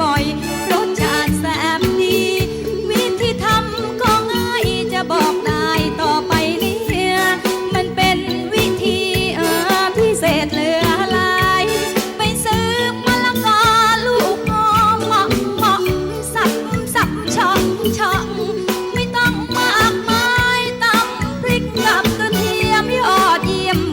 บ่อยๆรสชาติแซ่บดีวิธีทำก็ง่ายจะบอกได้ต่อไปเนี่ยมันเป็นวิธีเออพิเศษเหลือหลาย ไปซื้อมะละกอลูกงอเหมาะเหมาะสับสับช่องช่อง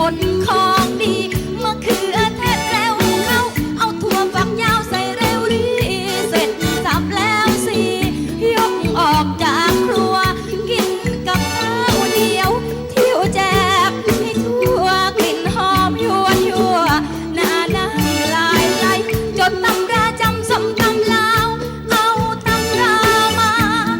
อลงไปอ้ออย่าลืมใส่กุ้งแห้งบนคอ